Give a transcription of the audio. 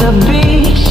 the beach,